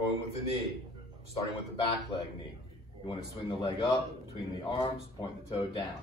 Going with the knee, starting with the back leg knee. You want to swing the leg up between the arms, point the toe down.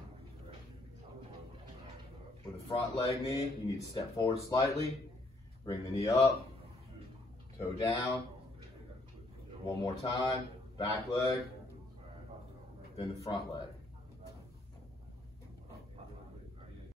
With the front leg knee, you need to step forward slightly, bring the knee up, toe down. One more time, back leg, then the front leg.